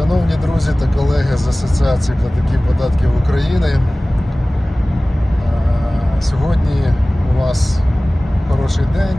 Шановні друзі та колеги з Асоціації платників податків України. е, Сьогодні у вас хороший день,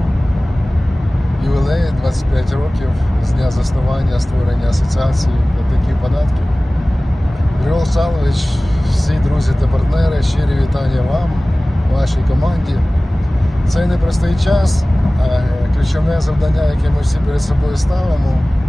ювілей 25 років з дня заснування створення Асоціації платників податків. Григорій Салович, всі друзі та партнери, щирі вітання вам, вашій команді. Цей непростий час, а ключове завдання, яке ми всі перед собою ставимо, е, це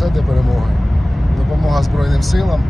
все для перемоги. Допомога Збройним силам.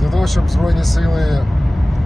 Для того, щоб Збройні сили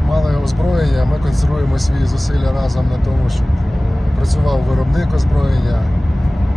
мали озброєння, ми концентруємо свої зусилля разом на тому, щоб е, працював виробник озброєння,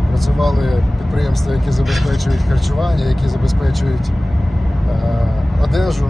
працювали підприємства, які забезпечують харчування, які забезпечують е, одежу.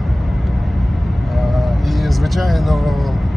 Е, І, звичайно,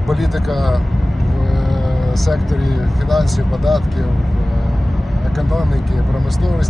політика в е, секторі фінансів, податків, е, економіки, промисловості.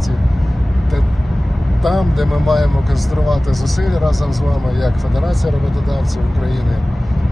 Там, де ми маємо концентрувати зусилля разом з вами, як Федерація роботодавців України,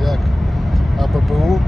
як АППУ.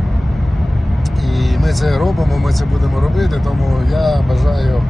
І ми це робимо, ми це будемо робити, тому я бажаю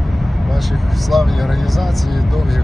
вашій славній організації довгих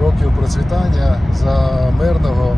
років процвітання за мирного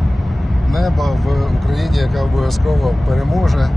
неба в Україні, яка обов'язково переможе.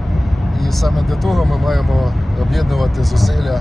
І саме для того ми маємо об'єднувати зусилля е,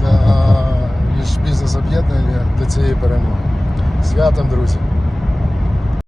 для між бізнес-об'єднання до цієї перемоги. Святом, друзі!